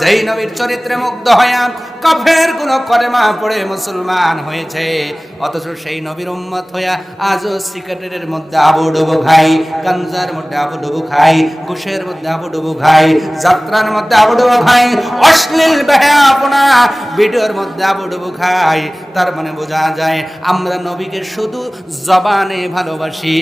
যেই নবীর চরিত্রে মুগ্ধ হইয়া কাফের কোন কলেমা পড়ে মুসলমান হয়েছে। অথচ সেই নবীর উম্মত হইয়া আজও সিগারেটের মধ্যে আবু ডুবু খাই গাঞ্জার মধ্যে আবু ডুবু খাই ঘুষের মধ্যে আবু ডুবু খাই যাত্রার মধ্যে আবু ডুবু খাই অশ্লীল বেহাপনা ভিডিওর মধ্যে আবু ডুবু খাই তার মানে বোঝা যায়, আমরা নবীকে শুধু জবানে ভালোবাসি,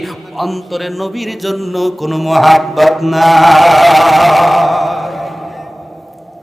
অন্তরে নবীর জন্য কোনো মহাব্বত না।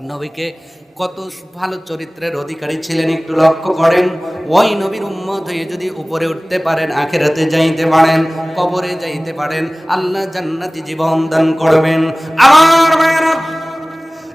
নবীকে কত ভালো চরিত্রের অধিকারী ছিলেন একটু লক্ষ্য করেন। ওই নবীর উম্মত হয়ে যদি উপরে উঠতে পারেন, আখেরাতে যাইতে পারেন, কবরে যাইতে পারেন, আল্লাহ জান্নাতি জীবন দান করবেন। আমার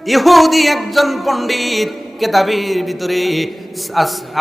ইহুদি একজন পণ্ডিত কেতাবের ভিতরে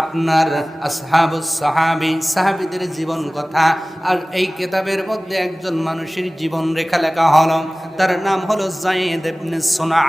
আপনার আসহাবুস সাহাবি, সাহাবিদের জীবন কথা, আর এই কেতাবের মধ্যে একজন মানুষের জীবন রেখা লেখা হলো, তার নাম হলো জায়েদ ইবনে সোনা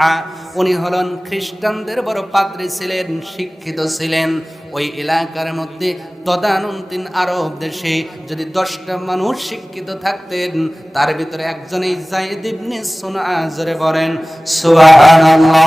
উনি হলেন খ্রিস্টানদের বড় পাত্রী ছিলেন, শিক্ষিত ছিলেন। ওই এলাকার মধ্যে তদানীন্তন আরব দেশে যদি দশটা মানুষ শিক্ষিত থাকতেন, তার ভিতরে একজন এই জায়েদ ইবনে সোনা জোরে বলেন, সুবহানাল্লাহ।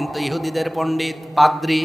কিন্তু ইহুদিদের পণ্ডিত পাদ্রি,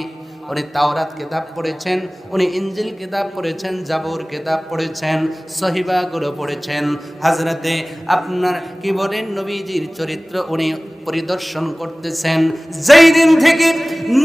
উনি তাওরাত কেতাব পড়েছেন, উনি ইঞ্জিল কিতাব পড়েছেন, জাবর কেতাব পড়েছেন, সহিবাগুলো পড়েছেন। হাজরাতে আপনার কি বলেন নবীজির চরিত্র উনি পরিদর্শন করতেছেন। যেই দিন থেকে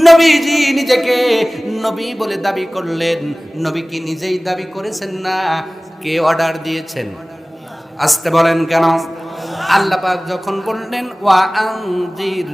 নবীজি নিজেকে নবী বলে দাবি করলেন, নবী কি নিজেই দাবি করেছেন না? কে অর্ডার দিয়েছেন? আসতে বলেন কেন? আল্লাহ পাক যখন বললেন ওয়া আনজির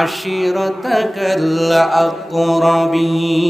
আশিরাতাকাল আকরাবিন।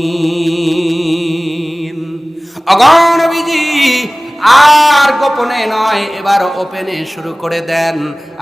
অগণবিজি আর গোপনে নয়, এবার ওপেনে শুরু করে দেন।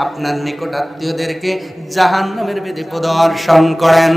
আপনার নিকট আত্মীয়দেরকে জাহান নামের বেদে প্রদর্শন করেন।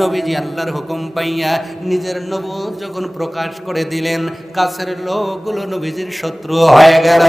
নবীজি আল্লাহর হুকুম পাইয়া নিজের নব যখন প্রকাশ করে দিলেন, কাছের লোকগুলো নবীজির শত্রু হয়ে গেল।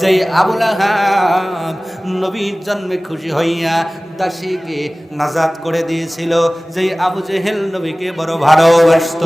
যেই আবুল আহাব নবীর জন্মে খুশি হইয়া দাসীকে নাজাদ করে দিয়েছিল, যেই আবু জেহেল নবীকে বড় ভালোবাসত।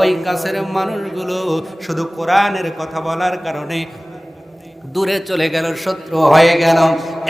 ওই কাছের মানুষগুলো শুধু কোরআনের কথা বলার কারণে দূরে চলে গেল, শত্রু হয়ে গেল।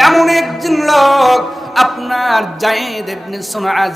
এমন একজন লোক আপনার জায়েদ ইবনে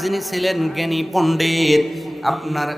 যিনি ছিলেন জ্ঞানী পণ্ডিত আপনার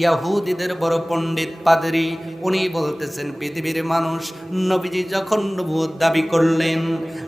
ইয়াহুদিদের বড় পণ্ডিত পাদরি, উনি বলতেছেন, পৃথিবীর মানুষ নবীজি যখন নবুয়ত দাবি করলেন,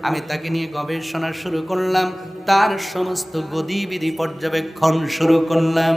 আমি তাকে নিয়ে গবেষণা শুরু করলাম, তার সমস্ত গতিবিধি পর্যবেক্ষণ শুরু করলাম।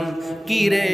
কি রে,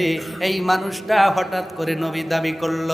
এই মানুষটা হঠাৎ করে নবী দাবি করল,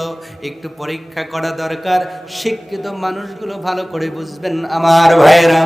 একটু পরীক্ষা করা দরকার, শিক্ষিত মানুষগুলো ভালো করে বুঝবেন আমার ভাইরা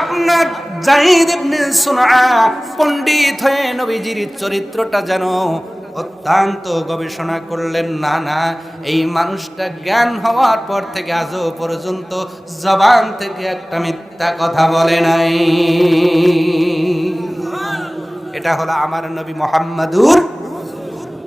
আপনার পণ্ডিত হয়ে নবীজির চরিত্রটা যেন অত্যন্ত গবেষণা করলেন, না না, এই মানুষটা জ্ঞান হওয়ার পর থেকে আজও পর্যন্ত জবান থেকে একটা মিথ্যা কথা বলে নাই। এটা হলো আমার নবী মোহাম্মদুর।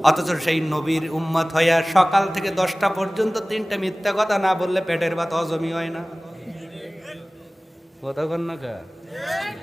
অথচ সেই নবীর উম্মত হইয়া সকাল থেকে দশটা পর্যন্ত তিনটা মিথ্যা কথা না বললে পেটের ভাত হজমি হয় না।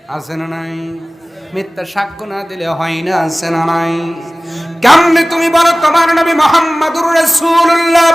আছে না নাই? মিথ্যা না দিলে হয় না, আছে না নাই? কেমনে তুমি বলো তোমার নবী মোহাম্মদুর রাসূলুল্লাহ?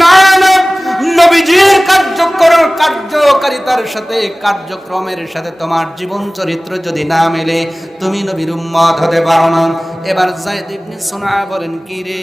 না না। নবীজির কার্যক্রম কার্যকারিতার সাথে, কার্যক্রমের সাথে তোমার জীবন চরিত্র যদি না মেলে, তুমি নবীর উম্মত হতে পারো না। এবার জায়দ ইবনে সুনা বলেন, কি রে,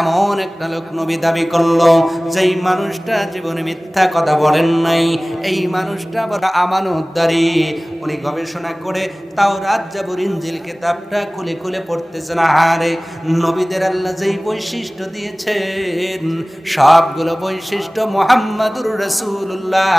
এমন একটা লোক নবী দাবি করল, যেই মানুষটা জীবনে মিথ্যা কথা বলেন নাই। এই মানুষটা বড় আমানতদারি। উনি গবেষণা করে, তাও রাজ্জাবুর ইঞ্জিল কিতাবটা খুলে খুলে পড়তেছেন আহারে, নবীদের আল্লাহ যেই বৈশিষ্ট্য দিয়েছেন, সবগুলো বৈশিষ্ট্য মোহাম্মদুর রসুল্লাহ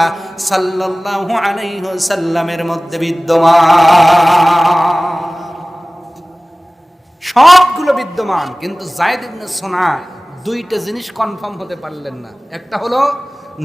সাল্লাল্লাহু আলাইহি সাল্লামের মধ্যে বিদ্যমান। সবগুলো বিদ্যমান, কিন্তু জায়দ ইবনে সোনা দুইটা জিনিস কনফার্ম হতে পারলেন না। একটা হলো,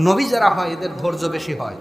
নবী যারা হয়, এদের ধৈর্য বেশি হয়।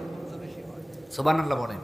সুবহানাল্লাহ বলেন।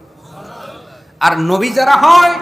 আর নবী যারা হয়,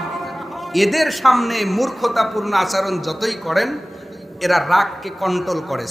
এদের সামনে মূর্খতাপূর্ণ আচরণ যতই করেন, এরা রাগকে কন্ট্রোল করে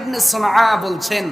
ইবনে সোনা বলছেন,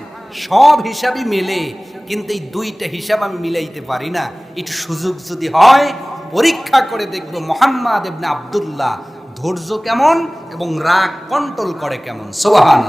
সব হিসাবই মেলে, কিন্তু এই দুইটা হিসাব আমি মিলাইতে পারি না। একটু সুযোগ যদি হয়, পরীক্ষা করে দেখব মোহাম্মদ ইবনে আব্দুল্লাহ ধৈর্য কেমন এবং রাগ কন্ট্রোল করে কেমন সোহান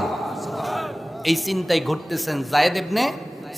এই চিন্তায় ঘটতেছেন জায়দ ইবনে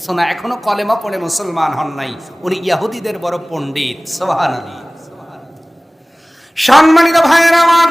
সোনা, এখনও কলেমা পড়ে মুসলমান হন নাই। উনি ইয়াহুদিদের বড় পণ্ডিত সোহান আলী সম্মানিত ভাইয়ের আমার,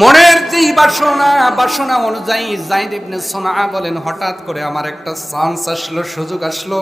মনের যেই বাসনা বাসনা অনুযায়ী জাইদ ইবনে সোনা বলেন, হঠাৎ করে আমার একটা চান্স আসলো, সুযোগ আসলো।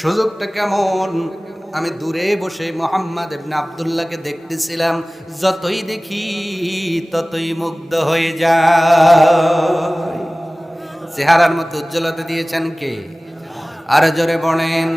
সুযোগটা কেমন? আমি দূরে বসে মোহাম্মদ ইবনে আব্দুল্লাহকে দেখতেছিলাম, যতই দেখি ততই মুগ্ধ হয়ে যায় চেহারার মতো উজ্জ্বলতা দিয়েছেন কে? আর জোরে বলেন।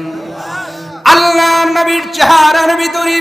আল্লাহ নবীর চেহারার ভিতরে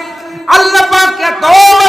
আল্লাহ পাক এত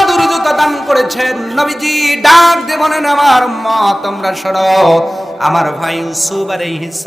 দুর্যোগতা দান করেছেন। নবীজি ডাক দে বলেন, আমার মা তোমরা সরো। আমার ভাই ইউসুফ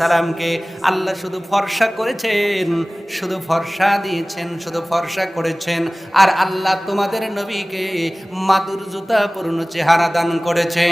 সালামকে আল্লাহ শুধু ফর্সা করেছেন, শুধু ফর্সা দিয়েছেন, শুধু ফর্সা করেছেন, আর আল্লাহ তোমাদের নবীকে মাদুর জুতা পূর্ণ চেহারা দান করেছেন।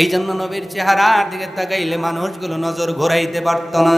এই জন্য নবীর চেহারার দিকে তাকাইলে মানুষগুলো নজর ঘোরাইতে পারত না।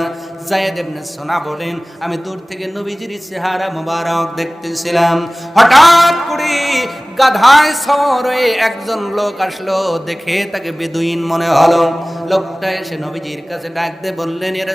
জায়েদ ইবনে সোনা বলেন, আমি দূর থেকে নবীজির চেহারা মোবারক দেখতেছিলাম। হঠাৎ করে গাধায় হয়ে একজন লোক আসলো। দেখে তাকে বেদুইন মনে হলো। লোকটা এসে নবীজির কাছে ডাকতে বললেন এর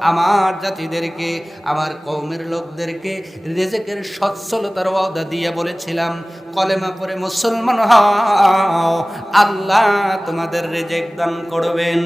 আমার জাতিদেরকে, আমার কওমের লোকদেরকে রেজেকের সচ্ছলতার ওয়াদা দিয়ে বলেছিলাম কলেমা পরে মুসলমান হও, আল্লাহ তোমাদের রেজেক দান করবেন।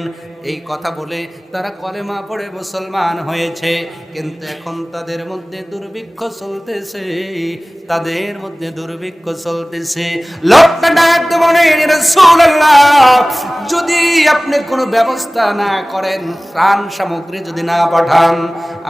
এই কথা বলে তারা কলেমা পড়ে মুসলমান হয়েছে, কিন্তু এখন তাদের মধ্যে দুর্ভিক্ষ চলতেছে, তাদের মধ্যে দুর্ভিক্ষ চলতেছে। যদি আপনি কোনো ব্যবস্থা না করেন, ত্রাণ সামগ্রী যদি না পাঠান,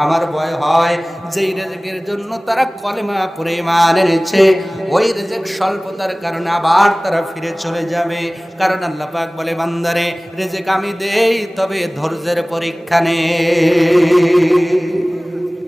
আমার ভয় হয়, যেই রেজেকের জন্য তারা কলেমা পরে মান এনেছে ওই রেজেক স্বল্পতার কারণে আবার তারা ফিরে চলে যাবে। কারণ আল্লাহ পাক বলে, বান্দারে রেজেক আমি দেই, তবে ধৈর্যের পরীক্ষা নে।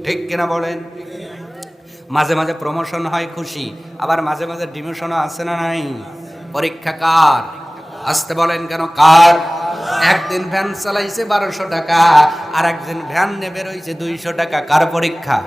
ঠিক কিনা বলেন? মাঝে মাঝে প্রমোশন হয় খুশি, আবার মাঝে মাঝে ডিমোশনও আছে না নাই? পরীক্ষা কার? আসতে বলেন কেন, কার? একদিন ভ্যান চালাইছে বারোশো টাকা আর একদিন ভ্যান নেবে রয়েছে দুইশো টাকা, কার পরীক্ষা?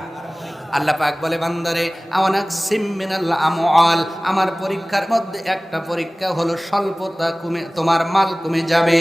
আল্লাহ পাক বলে, বান্দরে আমানাক সিমিনাল আমল আমার পরীক্ষার মধ্যে একটা পরীক্ষা হলো, স্বল্পতা কমে, তোমার মাল কমে যাবে।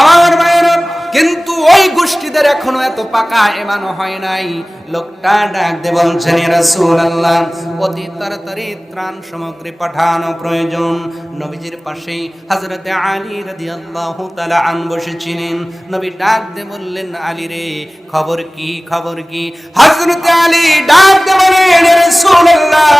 আমার মায়ের কিন্তু ওই গোষ্ঠীদের এখনও এত পাকা এমানো হয় নাই। লোকটা ডাক দে বলছেন রাসূলুল্লাহ, অতি তাড়াতাড়ি ত্রাণ সামগ্রী পাঠানো প্রয়োজন। নবীজির পাশেই হযরতে আলী রাদিয়াল্লাহু তাআলা আন বসেছিলেন। নবী ডাক দে বললেন, আলী রে, খবর কি খবর কি? হযরতে আলী ডাক দে বললেন রাসূলুল্লাহ,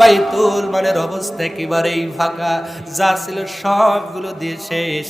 বাইতুল মালের অবস্থা একেবারেই ফাঁকা। যা ছিল সবগুলো দিয়ে শেষ।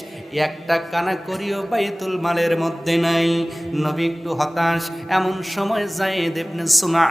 একটা কানা করিও বাইতুল মালের মধ্যে নাই। নবী একটু হতাশ, এমন সময় যায় দেবনে সুমা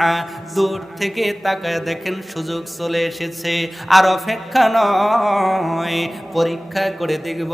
দূর থেকে তাকায় দেখেন সুযোগ চলে এসেছে। আর অপেক্ষা নয়, পরীক্ষা করে দেখব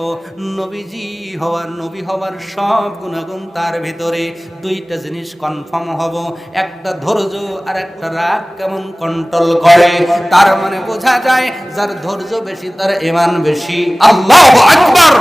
নবীজি হওয়ার নবী হওয়ার সব গুণাগুণ তার ভিতরে। দুইটা জিনিস কনফার্ম হব, একটা ধৈর্য আর একটা রাগ কেমন কন্ট্রোল করে। তার মানে বোঝা যায় যার ধৈর্য বেশি, তার ইমান বেশি। আল্লাহ আকবার!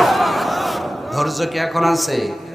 ধৈর্য কি এখন আছে?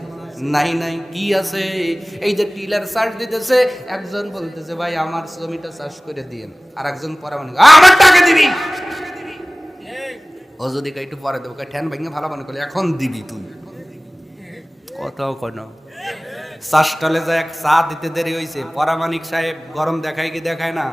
নাই নাই, কি আছে? এই যে টিলার চাষ দিতেছে, একজন বলতেছে, ভাই, আমার জমিটা চাষ করে দিয়েন। আর একজন পরে মনে আমার টাকা দিবি? ও যদি একটু পরে দেবো। ঠ্যান ভেঙে, ভালো মনে করলে এখন দিবি তুই। কথাও কোন চাষটলে যায়, এক চা দিতে দেরি হয়েছে পরামানিক সাহেব গরম দেখায় কি দেখায় না?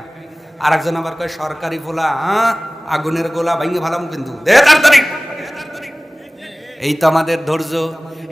আর একজন আবার কয়, সরকারি ফোলা হ্যাঁ আগুনের গোলা ভেঙে ভালাম কিন্তু দে এই তো আমাদের ধৈর্য।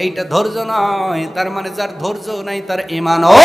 এইটা ধৈর্য নয়, তার মানে যার ধৈর্য নাই তার ইমানও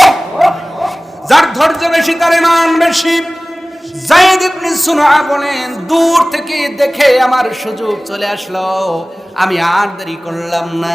যার ধৈর্য বেশি তার ইমান বেশি। বলেন, দূর থেকে দেখে আমার সুযোগ চলে আসলো। আমি আর দেরি করলাম না।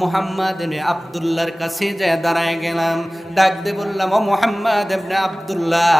মুহাম্মদ ইবনে আব্দুল্লাহর কাছে যায় দাঁড়ায় গেলাম, ডাক দিয়ে বললাম, ও মোহাম্মদ ইবনে আব্দুল্লাহ,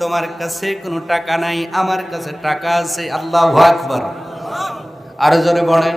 তোমার কাছে কোনো টাকা নাই, আমার কাছে টাকা আছে, আল্লাহু আকবার। আরও জোরে বলেন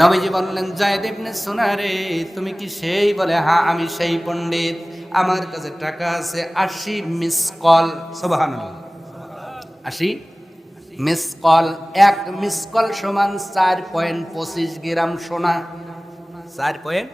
নবীজি বললেন, জায়দ ইবনে সোনারে তুমি কি সেই? বলে হ্যাঁ আমি সেই পণ্ডিত। আমার কাছে টাকা আছে আশি মিস কল সুবহানাল্লাহ। আশি মিস কল এক মিস কল সমান চার পয়েন্ট পঁচিশ গ্রাম সোনা। চার পয়েন্ট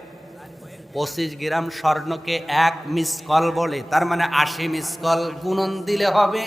পঁচিশ গ্রাম স্বর্ণকে এক মিস কল বলে, তার মানে আশি মিস কল গুণন দিলে হবে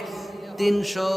তিনশো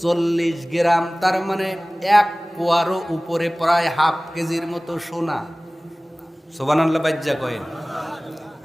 চল্লিশ গ্রাম। তার মানে এক কুয়ারও উপরে প্রায় হাফ কেজির মতো সোনা। সোবান আল্লাহ বাজ্জা কয়েন।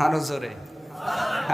আরও জোরে।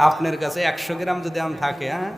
আপনার কাছে একশো গ্রাম যদি আম থাকে হ্যাঁ?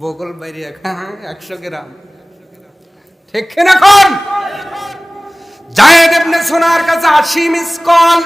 বগল বাইরে একশো গ্রাম। ঠিক কিনা কোন? জায়েদ ইবনে সোনার কাছে আশি মিস কল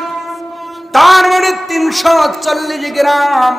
তার মানে তিনশো চল্লিশ গ্রাম।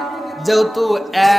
যেহেতু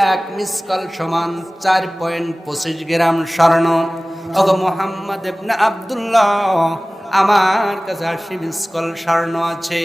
এক মিস কল সমান চার পয়েন্ট পঁচিশ গ্রাম স্বর্ণ ওগো মোহাম্মদ এবনে আব্দুল্লাহ, আমার কাছে আশি মিস কল স্বর্ণ আছে।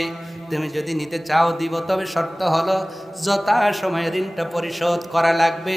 তুমি যদি নিতে চাও, দিব, তবে শর্ত হলো যথা সময় ঋণটা পরিশোধ করা লাগবে।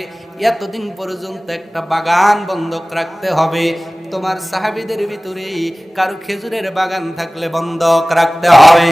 এতদিন পর্যন্ত একটা বাগান বন্ধক রাখতে হবে। তোমার সাহাবিদের ভিতরে কারও খেজুরের বাগান থাকলে বন্ধক রাখতে হবে।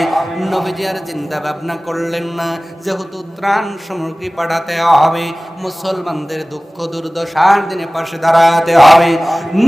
নবীজি আর চিন্তা ভাবনা করলেন না, যেহেতু ত্রাণ সামগ্রী পাঠাতে হবে, মুসলমানদের দুঃখ দুর্দশার দিনে পাশে দাঁড়াতে হবে।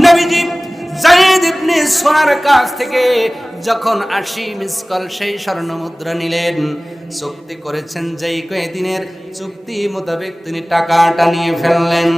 নবীজি জাইদ ইবনে সোনার কাছ থেকে যখন আশি মিসকল সেই স্বর্ণ মুদ্রা নিলেন চুক্তি করেছেন যেই কয়েকদিনের চুক্তি মোতাবেক তিনি টাকাটা নিয়ে ফেললেন।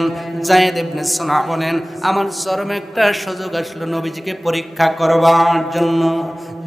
জায়েদ ইবনে সোনা বলেন, আমার চরম একটা সুযোগ আসলো নবীজিকে পরীক্ষা করবার জন্য।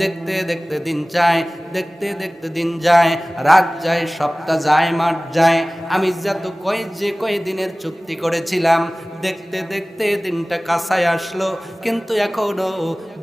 দেখতে দেখতে দিন যায়, দেখতে দেখতে দিন যায়, রাত যায়, সপ্তাহ যায় মাঠ যায়। আমি যত কয় যে কয় দিনের চুক্তি করেছিলাম, দেখতে দেখতে দিনটা কাছায় আসলো, কিন্তু এখনও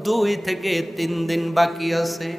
দুই থেকে তিন দিন বাকি আছে।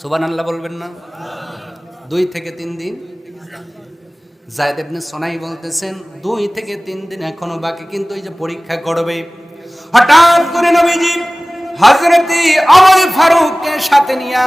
সুবান আল্লাহ বলবেন না? দুই থেকে তিন দিন। জায়দ ইবনে সোনাই বলতেছেন, দুই থেকে তিন দিন এখনও বাকি, কিন্তু এই যে পরীক্ষা করবে। হঠাৎ করে নবীজি হযরতে ওমর ফারুককে সাথে নিয়া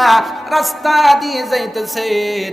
রাস্তা দিয়ে যাইতেছেন।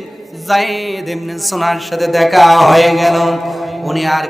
জায়েদ ইবনে সোনার সাথে দেখা হয়ে গেল। উনি আর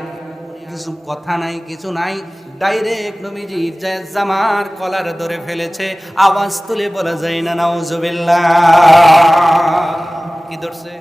কিছু কথা নাই, কিছু নাই। ডাইরেক্ট নবীজি যে জামার কলার ধরে ফেলেছে, আওয়াজ তুলে বলা যায় না, নাউজুবিল্লাহ। কি ধরছে?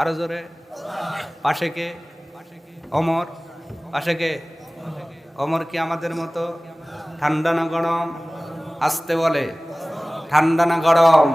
আরও জোরে। পাশে কে? অমর। পাশে কে? অমর কি আমাদের মতো? ঠান্ডা না গরম? আসতে বলে। ঠান্ডা না গরম?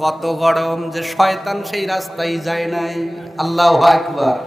কত গরম যে শয়তান সেই রাস্তায় যায় নাই। আল্লাহ আকবার।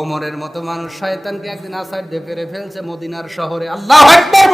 ওমরের মতো মানুষ শয়তানকে একদিন আসার দিয়ে ফেরে ফেলছে মদিনার শহরে। আল্লাহ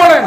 বলেন।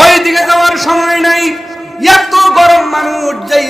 ওই দিকে যাওয়ার সময় নাই। এত গরম মানুষ যাই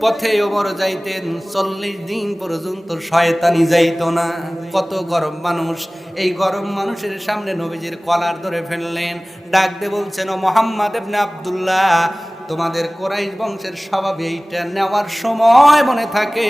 পথে ওমর যাইতেন, চল্লিশ দিন পর্যন্ত শয়তানি যাইত না। কত গরম মানুষ। এই গরম মানুষের সামনে নবীজির কলার ধরে ফেললেন। ডাক দিয়ে বলছেন, ও মোহাম্মদ এবনে আবদুল্লাহ, তোমাদের কোরাইশ বংশের স্বভাব এইটা। নেওয়ার সময় মনে থাকে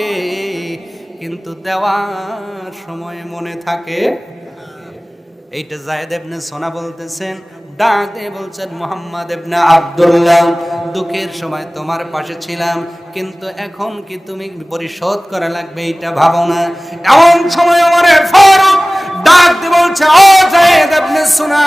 কিন্তু দেওয়ার সময় মনে থাকে। এইটা জায়েদ ইবনে সোনা বলতেছেন, ডাক বলছেন, মোহাম্মদ ইবনে আব্দুল্লাহ, দুঃখের সময় তোমার পাশে ছিলাম, কিন্তু এখন কি তুমি পরিশোধ করা লাগবে এটা ভাবো না। এমন সময় আমারে ফারুক ডাক দিয়ে বলছে, ও সোনা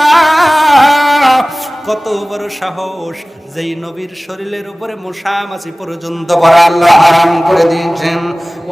কত বড় সাহস, যেই নবীর শরীরের উপরে মশা মাছি পর্যন্ত হারাম করে দিয়েছেন।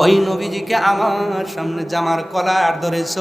ওই নবীজিকে আমার সামনে জামার কলার ধরেছ,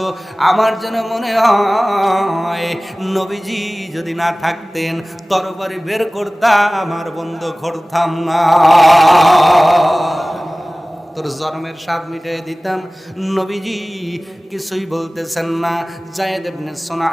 আমার যেন মনে হয় নবীজি যদি না থাকতেন, তরবারি বের করতাম আর বন্ধ করতাম না। তোর জন্মের স্বাদ মিটিয়ে দিতাম নবীজি কিছুই বলতেছেন না। জায়েদ ইবনে সোনা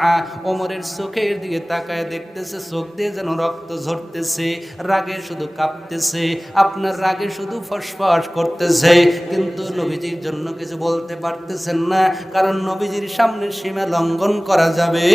ওমরের চোখের দিকে তাকায় দেখতেছে, চোখ দিয়ে যেন রক্ত ঝরতেছে, রাগে শুধু কাঁপতেছে, আপনার রাগে শুধু ফসফস করতেছে। কিন্তু নবীজির জন্য কিছু বলতে পারতেছেন না, কারণ নবীজির সামনে সীমা লঙ্ঘন করা যাবে।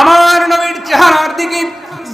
আমার নবীর চেহারার দিকে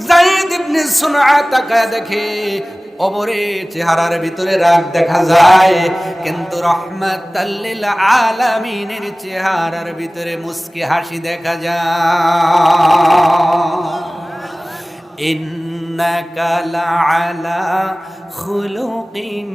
জায়েদ ইবনে সুনা তাকায় দেখে অবরে চেহারার ভিতরে রাগ দেখা যায়। কিন্তু রহমাতাল্লিল আলামিনের চেহারার ভিতরে মুস্কি হাসি দেখা যায়। ইন্নাকা লাআলা খুলুকিন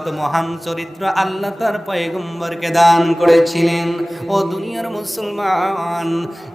কত মহান চরিত্র আল্লাহ তার পয়গম্বরকে দান করেছিলেন। ও দুনিয়ার মুসলমান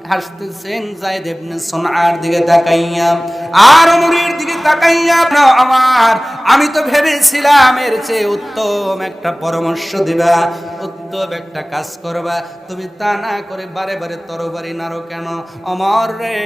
হাসতেছেন জায়দ ইবনে সোনার দিকে তাকাইয়া। আর ওমরের দিকে তাকাইয়া না আমার। আমি তো ভেবেছিলাম এর চেয়ে উত্তম একটা পরামর্শ দিবা, উত্তম একটা কাজ করবা। তুমি তা না করে বারে বারে তরবারি নাড়ো কেন? অমর রে,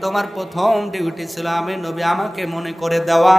তোমার প্রথম ডিউটি ছিল আমি, নবী আমাকে মনে করে দেওয়া।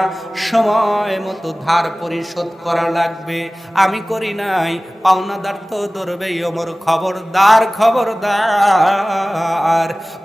সময় মতো ধার পরিশোধ করা লাগবে। আমি করি নাই, পাওনাদার তো ধরবেই অমর খবরদার খবরদার।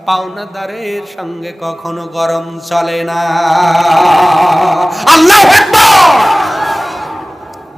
পাওনাদারের সঙ্গে কখনো গরম চলে না। আল্লাহ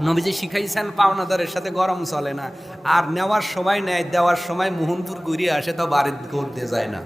নবীজি শিখাইছেন পাওনাদারের সাথে গরম চলে না। আর নেওয়ার সময় নেয় দেওয়ার সময় মুহন্তুর ঘুরিয়ে আসে তো করতে যায় না।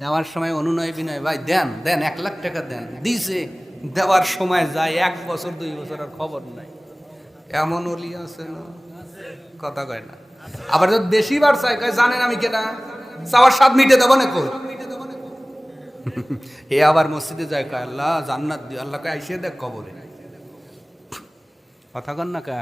দেওয়ার সময় অনুনয় বিনয় ভাই দেন দেন এক লাখ টাকা দেন। দিছে দেওয়ার সময় যায় এক বছর দুই বছর আর খবর নাই। এমন অলি আছে না? কথা কয় না। আবার যদি বেশি বার চাই কয় জানেন আমি কেনা চাওয়ার স্বাদ মিটে দেবো না কই? এ আবার মসজিদে যায় কয় আল্লাহ জান্নাত দিও। আল্লাহকে আইসে দেখ কবরে। কথা কন না কা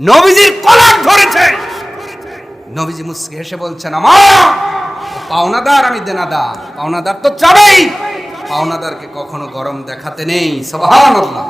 নবীজির কলার ধরেছে। নবীজি মুসকে হেসে বলছেন আমার পাওনাদার আমি দেনাদার। পাওনাদার তো চাবেই পাওনাদারকে কখনো গরম দেখাতে নেই। সুবহানাল্লাহ।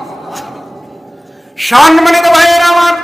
সম্মানিত ভাইয়ের আমার।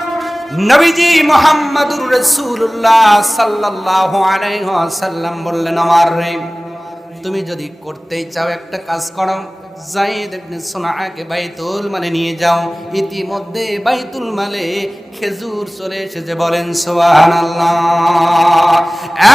নবীজি মোহাম্মদুর রাসূলুল্লাহ সাল্লাল্লাহু আলাইহি ওয়াসাল্লাম বললেন, আমার রে, তুমি যদি করতেই চাও একটা কাজ করো জাইদ ইবনে সুনাকে বাইতুল মালে নিয়ে যাও। ইতিমধ্যে বাইতুল মালে খেজুর চলে এসেছে, বলেন সুবহানাল্লাহ।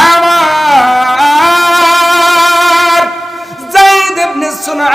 আমার জাইদ ইবনে সুনা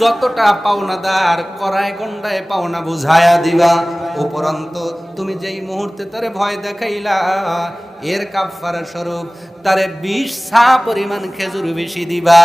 যতটা পাওনাদার করায় গন্ডায় পাওনা বুঝায়া দিবা। উপরন্ত তুমি যেই মুহূর্তে তারে ভয় দেখাইলা, এর কাফারা স্বরূপ তারে বিশ সা পরিমাণ খেজুর বেশি দিবা।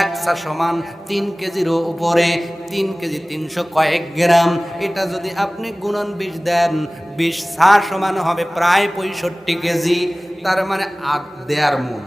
এক সা সমান তিন কেজিরও উপরে তিন কেজি তিনশো কয়েক গ্রাম। এটা যদি আপনি গুণন বিষ দেন, বিশ সা সমান হবে প্রায় পঁয়ষট্টি কেজি। তার মানে আট দেয়ার মন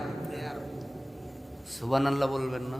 সুবানাল্লাহ বলবেন না?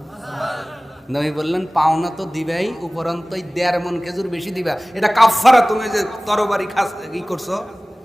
নবী বললেন, পাওনা তো দিবেই উপরন্ত দেড় মন খেজুর বেশি দিবা। এটা কাফারা তুমি যে তরবারি খাস কি করছ?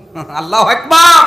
আল্লাহ একবার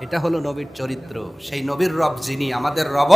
এটা হলো নবীর চরিত্র। সেই নবীর রব যিনি, আমাদের রব।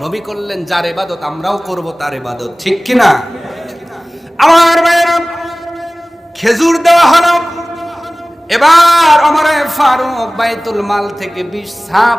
নবী করলেন যার এবাদত আমরাও করব তার এবাদত ঠিক কি না আমার খেজুর দেওয়া হলো। এবার আমার ফারুক বাইতুল মাল থেকে বিশ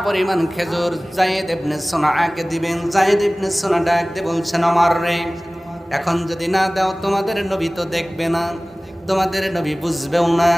পরিমাণ খেজুর জায়েদ ইবনে সোনাকে দিবেন। জায়েদ ইবনে সোনা ডাক দিয়ে বলছেন আমার রে, এখন যদি না দাও, তোমাদের নবী তো দেখবে না, তোমাদের নবী বুঝবেও না।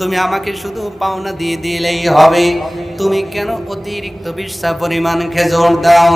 তুমি আমাকে শুধু পাওনা দিয়ে দিলেই হবে। তুমি কেন অতিরিক্ত বিশা পরিমাণ খেজুর দাও?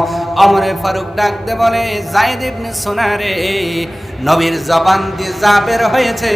অমরে ফারুক ডাকতে বলে, জায়েদ ইবনে সোনা রে, নবীর জবান দিয়ে যা বের হয়েছে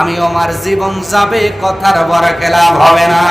আমি আমার জীবন যাবে, কথার বড় খেলাম হবে না।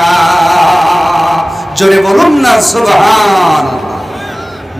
জোরে বলুন না সুবহান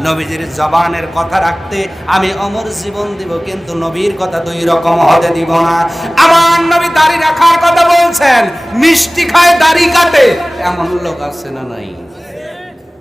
নবীজির জবানের কথা রাখতে আমি অমর জীবন দিব, কিন্তু নবীর কথা দুই রকম হতে দিব না। আমার নবী দাড়ি রাখার কথা বলছেন, মিষ্টি খায় দাড়ি কাটে। এমন লোক আছে না নাই?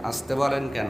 আসতে বলেন কেন?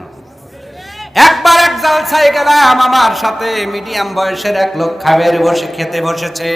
একবার এক জালসায় গেলাম, আমার সাথে মিডিয়াম বয়সের এক লোক খাবের বসে, খেতে বসেছে।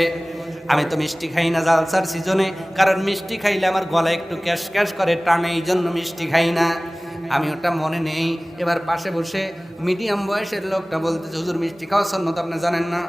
আমি তো মিষ্টি খাই না জালসার সিজনে, কারণ মিষ্টি খাইলে আমার গলা একটু ক্যাশ ক্যাশ করে টানে এই জন্য মিষ্টি খাই না। আমি ওটা মনে নেই। এবার পাশে বসে মিডিয়াম বয়সের লোকটা বলতেছে, হুজুর, মিষ্টি খাওয়া সন্ন্যত আপনি জানেন না?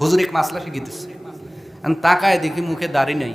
হুজুর এক মাসলা শিখিতেছে। আমি তাকায় দেখি মুখে দাড়ি নেই।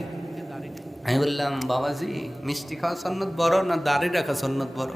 আমি বললাম, বাবাজি, মিষ্টি খাওয়া সন্ন্যত বড় না দাড়ি রাখা সন্ন্যত বড়?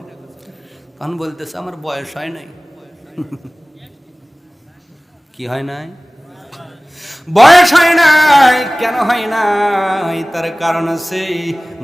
তখন বলতেছে, আমার বয়স হয় নাই। কি হয় নাই? বয়স হয় নাই, কেন হয় নাই? তার কারণ আছে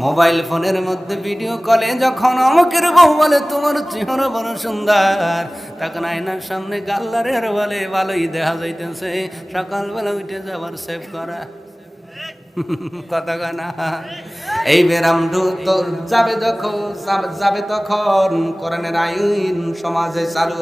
মোবাইল ফোনের মধ্যে ভিডিও কলে যখন অমুকের বউ বলে, তোমার চেহারা বড় সুন্দর। তখন আয়নার সামনে গাল্লারের বলে, ভালোই দেখা যাইতেছে। সকালবেলা উঠে যাবার সেভ করা। কথা না এই বেরাম যাবে যখন যাবে তখন, কোরআনের আইন সমাজে চালু